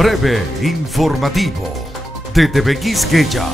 Breve informativo de TV Quisqueya.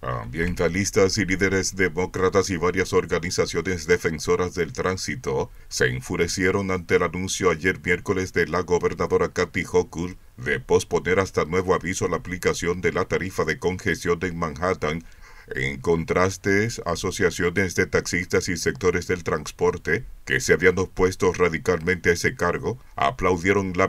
Ambientalistas y líderes demócratas y varias organizaciones defensoras del tránsito se enfurecieron ante el anuncio ayer miércoles de la gobernadora Kathy Hochul de posponer hasta nuevo aviso la aplicación de la tarifa de congestión en Manhattan en contraste, asociaciones de taxistas y sectores del transporte, que se habían opuesto radicalmente a ese cargo, aplaudieron la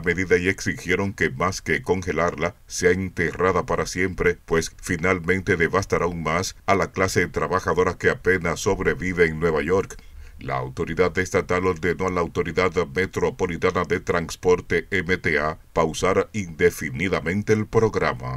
medida y exigieron que más que congelarla, sea enterrada para siempre, pues finalmente devastará aún más a la clase trabajadora que apenas sobrevive en Nueva York. La autoridad estatal ordenó a la Autoridad Metropolitana de Transporte MTA pausar indefinidamente el programa.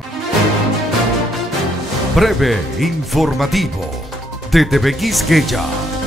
Breve informativo de TV Quisqueya.